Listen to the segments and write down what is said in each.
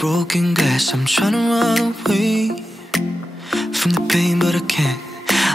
broken glass. I'm trying to run away from the pain, but I can't.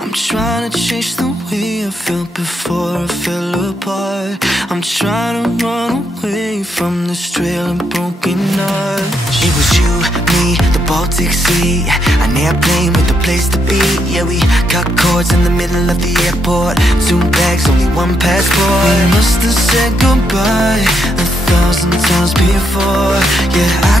I'm trying to change the way I felt before I fell apart. I'm trying to run away from this trail of broken hearts. It was you, me, the Baltic Sea. An airplane with a place to be. Yeah, we cut cords in the middle of the airport. Two bags, only one passport. We must have said goodbye a thousand times before. Yeah, I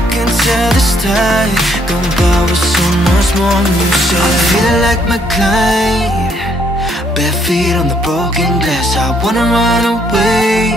can tell this time goodbye was so much more you said. I'm feeling like McClane, bare feet on the broken glass. I wanna run away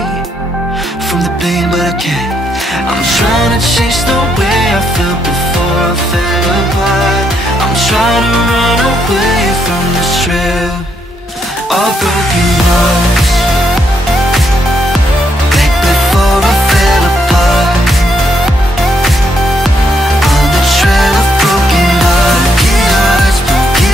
from the pain, but I can't. I'm trying to chase the way I felt before I fell. Trying to run away from this trail of broken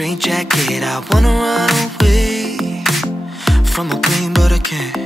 straight jacket. I wanna run away from my pain, but I can't.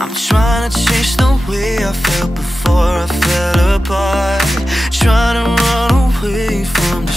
I'm trying to change the way I felt before I fell apart. Trying to run away from the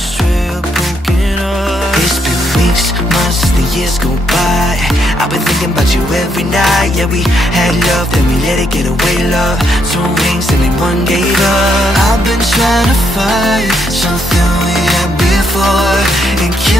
of broken heart. It's been weeks, months, the years go by. I've been thinking about you every night. Yeah, we had love, then we let it get away. Love, two rings, and then one gave up. I've been trying to fight something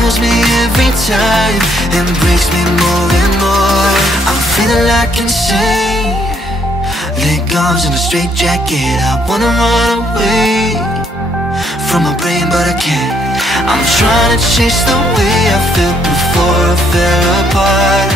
kills me every time and breaks me more and more. I'm feeling like insane. Leg arms in a straight jacket. I wanna run away from my brain, but I can't. I'm trying to change the way I felt before I fell apart.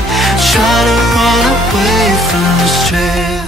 Trying to run away from this trail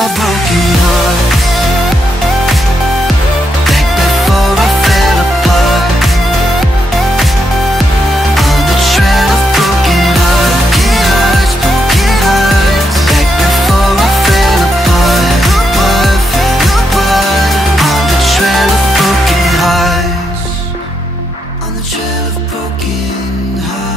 of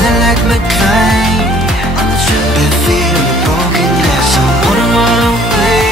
feeling like the trail bare feet on the broken glass. I wanna run away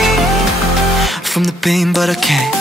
from the pain, but I can't.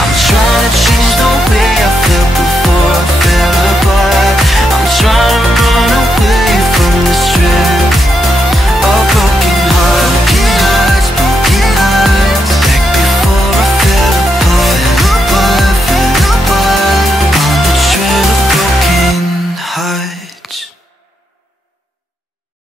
I'm trying to change the way I feel.